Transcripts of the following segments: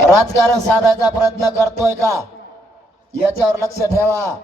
राजकारण साधायचा प्रयत्न करतोय का? याच्यावर लक्ष ठेवा.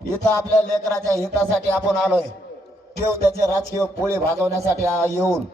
इथं आपल्या लेकराच्या हितासाठी आपण आलोय. तेव त्याचे राजकीय पोळी भागवण्यासाठी येऊन.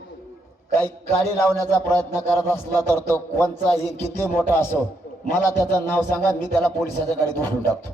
काही काडी लावण्याचा प्रयत्न करत असला तर तो कोणचाही किती मोठा असो मला त्याचं नाव सांगा मी त्याला पोलिसाच्या गाडीत उठवून टाकतो.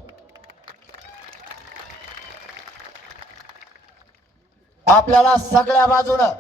आपल्याला सगळ्या बाजूनं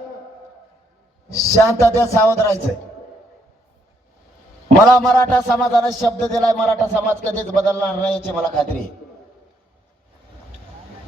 शांततेत सावध राहायचंय. मला मराठा समाजाने शब्द दिलाय मराठा समाज कधीच बदलणार नाही याची मला खात्री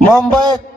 मुंबईत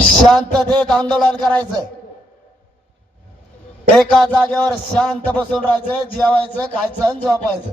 शांततेत आंदोलन करायचं एका जागेवर शांत बसून राहायचं जेवायचं खायचं आणि झोपायचं.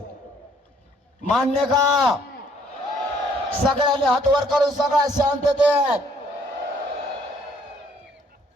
मान्य का? सगळ्यांनी हात वर करून सगळ्या शांततेत.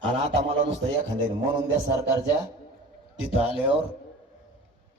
आणि आता मला नुसतं एखाद्याने म्हणून द्या सरकारच्या तिथं आल्यावर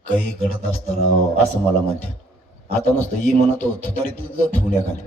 काही घडत असतं राव असं मला म्हणते. आता नुसतं ही म्हणत होतो तरी तुझं ठेवून एखाद्या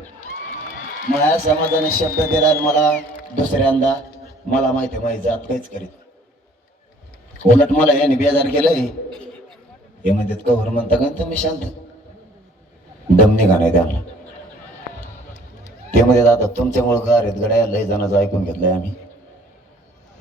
माझ्या समाजाने शब्द दिला मला दुसऱ्यांदा मला माहिती आहे जात काहीच करीत उलट मला याने बेजार केलंय. हे म्हणतात कवर म्हणता का तुम्ही शांत? दम निघा नाही त्यांना. ते म्हणतात आता तुमच्यामुळे गार आहेत गड्या लय जणांचं ऐकून घेतलंय आम्ही.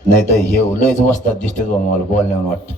नाही तर हे लयच वस्तात दिसते बा मला बोलण्यावर वाटतं.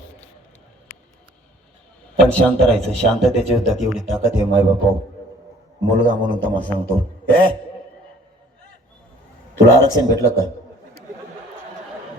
पण शांत राहायचं. शांततेच्या युद्धात एवढी ताकद आहे माय बापा मुलगा म्हणून तुम्हाला सांगतो. ए! तुला आरक्षण भेटलं का?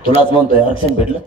तुलाच म्हणतोय आरक्षण भेटलं?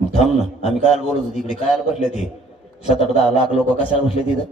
मग थांब ना. आम्ही काय बोलत होतो तिकडे काय बसले ते? सात आठ दहा लाख लोक कशाला बसले तिथं?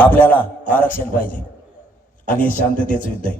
आपल्याला आरक्षण पाहिजे. आणि हे शांततेचं युद्ध आहे.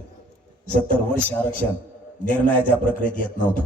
सत्तर वर्ष आरक्षण निर्णयाच्या प्रक्रियेत येत नव्हतं.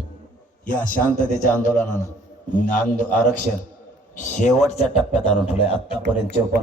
या शांततेच्या आंदोलनानं नांद आरक्षण शेवटच्या टप्प्यात आणून ठेवलंय. आतापर्यंत चौपन्न